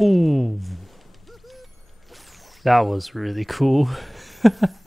Ooh. That was really cool.